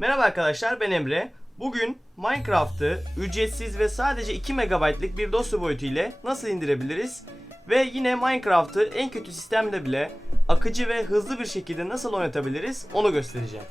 Merhaba arkadaşlar ben Emre. Bugün Minecraft'ı ücretsiz ve sadece 2 MB'lık bir dosya boyutu ile nasıl indirebiliriz? Ve yine Minecraft'ı en kötü sistemde bile akıcı ve hızlı bir şekilde nasıl oynatabiliriz onu göstereceğim.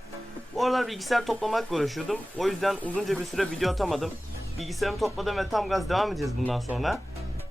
Bu aralar bilgisayar toplamakla uğraşıyordum. O yüzden uzunca bir süre video atamadım. Bilgisayarımı topladım ve tam gaz devam edeceğiz bundan sonra.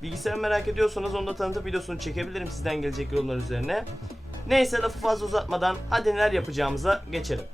Bilgisayarı merak ediyorsanız onu da tanıtıp videosunu çekebilirim sizden gelecek yorumlar üzerine. Neyse lafı fazla uzatmadan hadi neler yapacağımıza geçelim.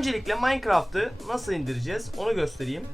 Öncelikle Minecraft'ı nasıl indireceğiz onu göstereyim.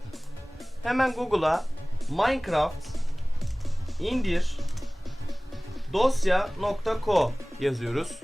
Hemen Google'a Minecraft indir dosya.co yazıyoruz.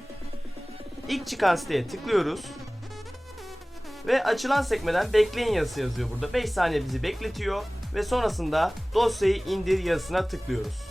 İlk çıkan siteye tıklıyoruz. Ve açılan sekmeden bekleyin yazısı yazıyor burada. 5 saniye bizi bekletiyor ve sonrasında dosyayı indir yazısına tıklıyoruz.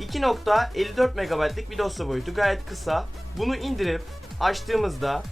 2.54 MB'lık bir dosya boyutu gayet kısa. Bunu indirip açtığımızda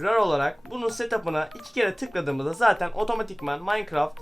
RAR olarak bunun setup'ına iki kere tıkladığımızda zaten otomatikman Minecraft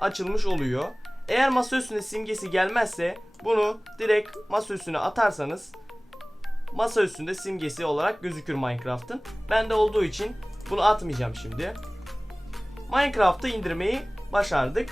açılmış oluyor. Eğer masa üstüne simgesi gelmezse bunu direkt masa üstüne atarsanız masa üstünde simgesi olarak gözükür Minecraft'ın. Bende olduğu için bunu atmayacağım şimdi. Minecraft'ı indirmeyi başardık.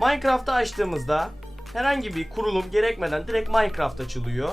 Minecraft'ı açtığımızda herhangi bir kurulum gerekmeden direkt Minecraft açılıyor.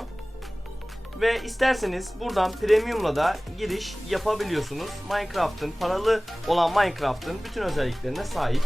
Ve isterseniz buradan premiumla da giriş yapabiliyorsunuz. Minecraft'ın paralı olan Minecraft'ın bütün özelliklerine sahip.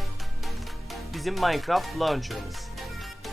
Bizim Minecraft Launcher'ımız.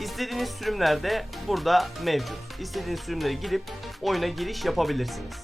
İstediğiniz sürümlerde burada mevcut. İstediğiniz sürümlere girip oyuna giriş yapabilirsiniz.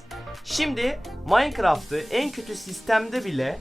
Şimdi Minecraft'ı en kötü sistemde bile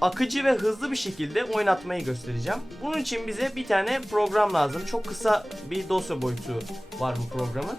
akıcı ve hızlı bir şekilde oynatmayı göstereceğim. Bunun için bize bir tane program lazım. Çok kısa bir dosya boyutu var bu programın.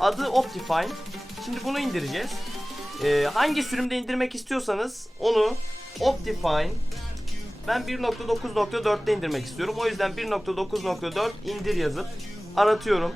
Adı Optifine. Şimdi bunu indireceğiz. Ee, hangi sürümde indirmek istiyorsanız onu Optifine ben 1.9.4'te indirmek istiyorum. O yüzden 1.9.4 indir yazıp aratıyorum.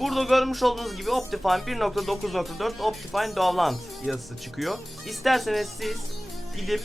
Burada görmüş olduğunuz gibi Optifine 1.9.4 Optifine Download yazısı çıkıyor. İsterseniz siz gidip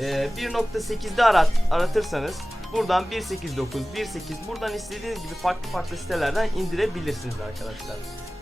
e, 1.8'de arat, aratırsanız buradan 1.8.9, 1.8 buradan istediğiniz gibi farklı farklı sitelerden indirebilirsiniz arkadaşlar.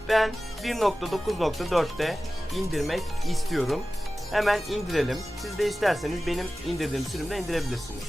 Ben 1.9.4'te indirmek istiyorum. Hemen indirelim. Siz de isterseniz benim indirdiğim sürümde indirebilirsiniz.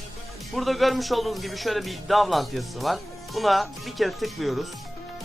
Burada görmüş olduğunuz gibi şöyle bir download yazısı var. Buna bir kere tıklıyoruz.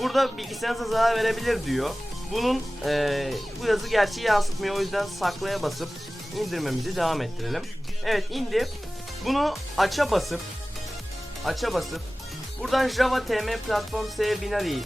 Burada bilgisayarınıza zarar verebilir diyor. Bunun eee, bu yazı gerçeği yansıtmıyor. O yüzden saklaya basıp indirmemizi devam ettirelim. Evet indi. Bunu aça basıp aça basıp buradan Java TM Platform S Binary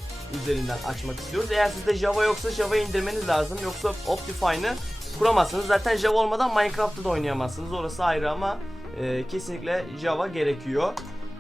üzerinden açmak istiyoruz. Eğer sizde Java yoksa Java indirmeniz lazım. Yoksa Optifine'ı kuramazsınız. Zaten Java olmadan Minecraft'ta da oynayamazsınız. Orası ayrı ama e, kesinlikle Java gerekiyor.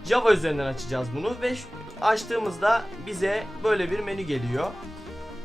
Java üzerinden açacağız bunu ve açtığımızda bize böyle bir menü geliyor.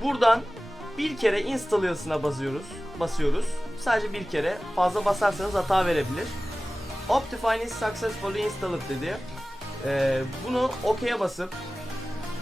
Buradan bir kere install yazısına basıyoruz. Basıyoruz. Sadece bir kere. Fazla basarsanız hata verebilir. Optifine is successfully installed dedi. Ee, bunu OK'ye basıp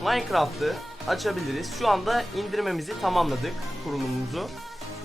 Minecraft'ı açabiliriz. Şu anda indirmemizi tamamladık kurulumumuzu.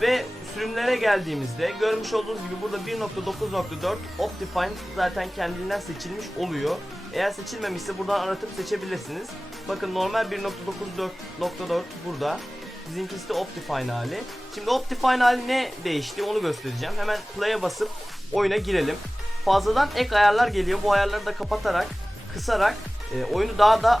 Ve sürümlere geldiğimizde görmüş olduğunuz gibi burada 1.9.4 Optifine zaten kendinden seçilmiş oluyor. Eğer seçilmemişse buradan aratıp seçebilirsiniz. Bakın normal 1.9.4 burada. Bizimkisi de Optifine hali. Şimdi Optifine hali ne değişti onu göstereceğim. Hemen play'e basıp oyuna girelim. Fazladan ek ayarlar geliyor. Bu ayarları da kapatarak, kısarak e, oyunu daha da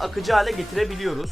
akıcı hale getirebiliyoruz.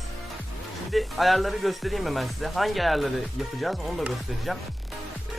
Şimdi ayarları göstereyim hemen size. Hangi ayarları yapacağız onu da göstereceğim.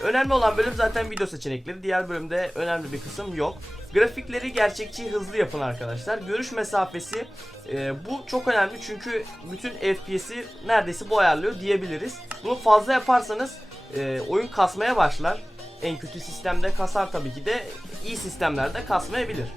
Ee, Önemli olan bölüm zaten video seçenekleri. Diğer bölümde önemli bir kısım yok. Grafikleri gerçekçi hızlı yapın arkadaşlar. Görüş mesafesi e, bu çok önemli çünkü bütün FPS'i neredeyse bu ayarlıyor diyebiliriz. Bunu fazla yaparsanız e, oyun kasmaya başlar. En kötü sistemde kasar tabii ki de iyi sistemlerde kasmayabilir.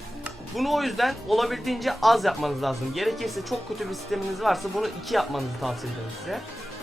Bunu o yüzden olabildiğince az yapmanız lazım. Gerekirse çok kötü bir sisteminiz varsa bunu 2 yapmanızı tavsiye ederim size.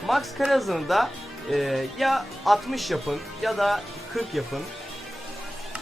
Max kare hızını da e, ya 60 yapın ya da 40 yapın.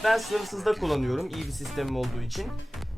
Ben sınırsızda kullanıyorum iyi bir sistemim olduğu için.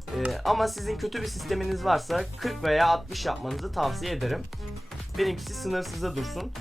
E, ama sizin kötü bir sisteminiz varsa 40 veya 60 yapmanızı tavsiye ederim. Benimkisi sınırsızda dursun.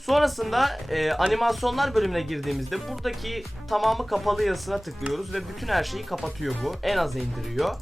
Sonrasında e, animasyonlar bölümüne girdiğimizde buradaki tamamı kapalı yazısına tıklıyoruz ve bütün her şeyi kapatıyor bu. En aza indiriyor.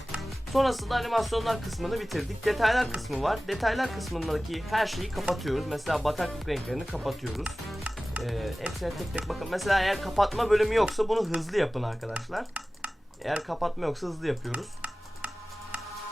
Sonrasında animasyonlar kısmını bitirdik. Detaylar kısmı var. Detaylar kısmındaki her şeyi kapatıyoruz. Mesela bataklık renklerini kapatıyoruz. Ee, hepsine tek tek bakın. Mesela eğer kapatma bölümü yoksa bunu hızlı yapın arkadaşlar. Eğer kapatma yoksa hızlı yapıyoruz.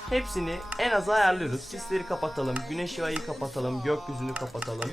Hepsini en aza ayarlıyoruz. Sisleri kapatalım, güneş ayı kapatalım, gökyüzünü kapatalım.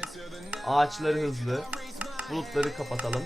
Ağaçları hızlı, bulutları kapatalım.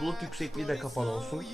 Bulut yüksekliği de kapalı olsun.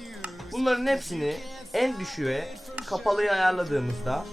Bunların hepsini en düşüğe kapalıya ayarladığımızda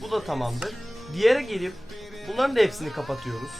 bu da tamamdır. Diğere gelip bunların da hepsini kapatıyoruz.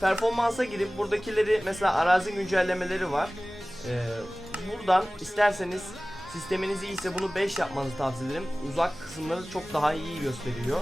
Performansa girip buradakileri mesela arazi güncellemeleri var. Ee, buradan isterseniz sisteminiz iyiyse bunu 5 yapmanızı tavsiye ederim. Uzak kısımları çok daha iyi gösteriyor.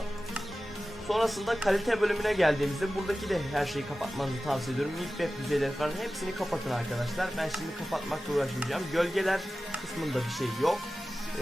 Sonrasında kalite bölümüne geldiğimizde buradaki de her şeyi kapatmanızı tavsiye ediyorum. Web düzeyleri falan hepsini kapatın arkadaşlar. Ben şimdi kapatmakla uğraşmayacağım. Gölgeler kısmında bir şey yok.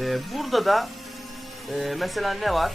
Ee, burada da e, mesela ne var?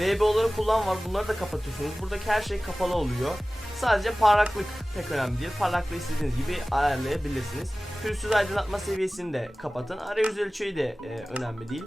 VBO'ları kullan var. Bunları da kapatıyorsunuz. Buradaki her şey kapalı oluyor. Sadece parlaklık pek önemli değil. Parlaklığı istediğiniz gibi ayarlayabilirsiniz. Pürüzsüz aydınlatma seviyesini de kapatın. Arayüz ölçeği de e, önemli değil.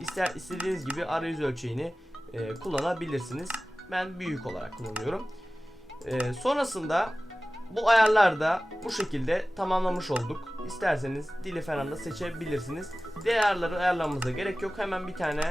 İster istediğiniz gibi arayüz ölçeğini e, kullanabilirsiniz. Ben büyük olarak kullanıyorum. E, sonrasında bu ayarlarda bu şekilde tamamlamış olduk. İsterseniz dili falan da seçebilirsiniz. Ayarları ayarlamamıza gerek yok. Hemen bir tane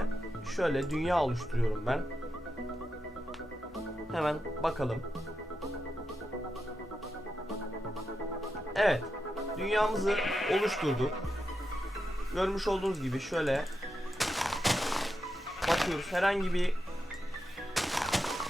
şöyle dünya oluşturuyorum ben. Hemen bakalım. Evet. Dünyamızı oluşturduk. Görmüş olduğunuz gibi şöyle bakıyoruz. Herhangi bir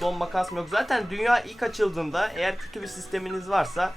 donma kasma yok. Zaten dünya ilk açıldığında eğer kötü bir sisteminiz varsa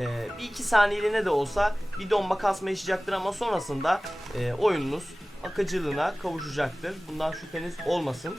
e, bir iki saniyeliğine de olsa bir donma kasma yaşayacaktır ama sonrasında e, oyununuz akıcılığına kavuşacaktır. Bundan şüpheniz olmasın.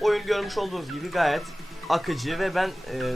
Oyun görmüş olduğunuz gibi gayet akıcı ve ben e,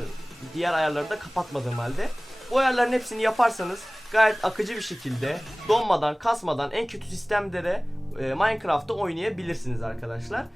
diğer ayarları da kapatmadığım halde bu ayarların hepsini yaparsanız gayet akıcı bir şekilde donmadan kasmadan en kötü sistemde de e, Minecraft'ta oynayabilirsiniz arkadaşlar.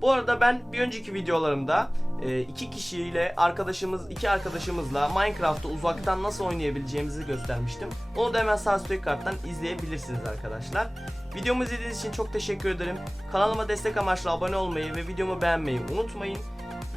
Bu arada ben bir önceki videolarımda e, iki kişiyle arkadaşımız iki arkadaşımızla Minecraft'ta uzaktan nasıl oynayabileceğimizi göstermiştim. Onu da hemen sağ karttan izleyebilirsiniz arkadaşlar. Videomu izlediğiniz için çok teşekkür ederim. Kanalıma destek amaçlı abone olmayı ve videomu beğenmeyi unutmayın.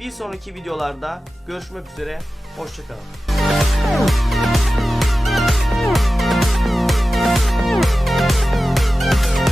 Bir sonraki videolarda görüşmek üzere. Hoşçakalın.